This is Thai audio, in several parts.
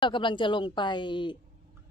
เรากำลังจะลงไป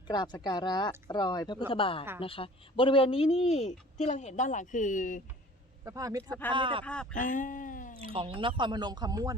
กราบสักการะรอยพระพุทธบาทค่ะ นะคะ บริเวณนี้นี่ที่เราเห็นด้านหลังคือสะพานมิตรสะพานมิตรภาพค่ะ อ่าของนครพนมคำม่วน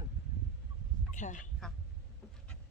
ค่ะค่ะ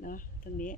เนาะตรงนี้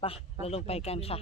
ไปะเราลงไปกันค่ะ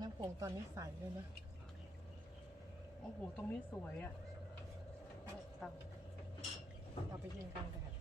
น้ำโขงตอนนี้ใสเลยนะ โอ้โห ตรงนี้สวยอะต่ำเราไปยืนกลางแดด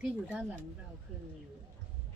ที่อยู่ด้านหลังเราคือ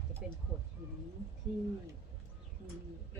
จะเป็นโขดหินที่มี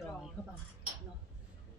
รอยเข้ามาเนาะ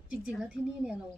จริง ๆ แล้วที่นี่เนี่ยเรา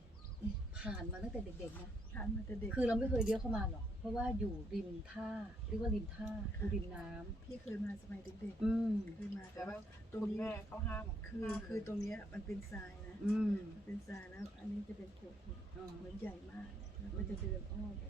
ผ่านมาตั้งแต่เด็กๆนะทานมาแต่เด็กคือเราไม่เคยเลี้ยวเข้ามาหรอก เพราะว่าอยู่ริมท่าเรียกว่าริมท่าคือริมน้ำพี่เคยมาสมัยเด็กอืม ๆเคยมาแต่แต่ว่าว่าตรคุงณนี้แม่เขาห้ามคือห้ามคือตรงเนี้ยมันเป็นทรายนะอืมมันเป็นทรายแล้ว อันนี้จะเป็นโขดหินอ่าเหมือนใหญ่มากแล้วก็จะเดินอ้อมไป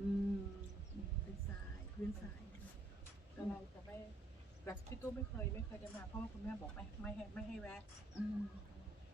อืม เป็นทรายพื้นทราย แต่เราจะไม่แต่พี่ตู้ไม่เคยไม่เคยจะมาเพราะว่าคุณแม่บอกไม่ไม่ให้ไม่ให้แวะอ่า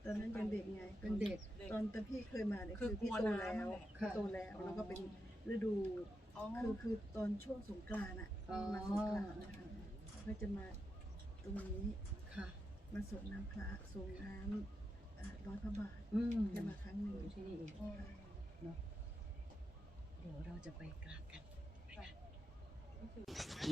ตอนนั้นยังเด็กไงเป็นเด็ก ตอนตอนพี่เคยมาเนี่ยคืคืออพี่กลัวโตน้ำแล้วนั่นแหละพี่โตแล้วแล้วก็เป็นฤดูอ๋อคือคือตอนช่วงสงกรานต์อะอ๋อมาสงกรานต์นะคะก็จะมาตรงนี้ค่ะ มาส่งน้ำพระส่งน้ำเอ่อร้อยพระบาทอืมแค่มาครั้งหนึ่งอยู่ที่นี่เองเนาะเดี๋ยวเราจะไปกราบกัน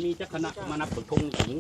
มีเจ้าคณะมานับธงถึง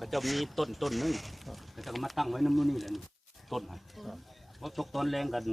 ก็จะมีต้นต้นหนึงก็จะมาตั้งไว้น้ำนู่นนี่แหละนี่ ต้นน่ะเพราะตกตอนแรงกัน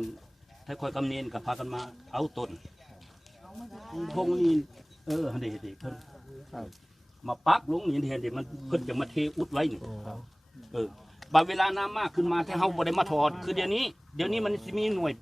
ถ้าคอยกำเนินกับพากันมาเอาต้นพงนี่เออเด็ดเด็เพิ่นมาปักลงนี่เห็นเด็มันเพิ่นจะมาเทอุดไว้นี่เออบางเวลาน้ำมากขึ้นมาถ้าเฮาบ่ได้มาถอด คือเดี๋ยวนี้ เดี๋ยวนี้มันสิมีหน่วย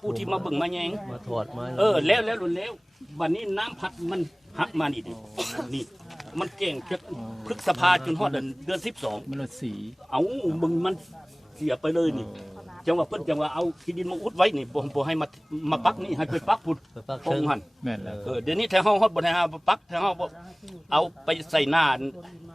ผู้ที่มาเบิ่งมาแยงมาถอดมาเออแล้วแล้วหลุนแล้วบัดนี้น้ำพัดมันหักมานี่ดินี่มันเก่งจะพฤกษภาจนฮอดเดือนเดือนสิบสองมันละสี เอามึงมันเสียไปเลยนี่จังว่าเพิ่นจังว่าเอาที่ดินมาอุดไว้นี่บ่บ่ให้มามาปักนี่ให้ไปปักพุ่นไปปักคเชิงงหันแม่นแล้วเออเดี๋ยวนี้แถวเฮาฮอดบ่ได้หาปักแถวเฮาบ่เอาไปใส่หน้า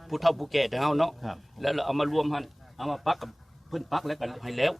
ผู้เฒ่าผู้แก่แถวเฮาเนาะครับแล้วเราเอามารวมหันเอามาปักกับเพิ่นปักแล้วกันให้แล้ว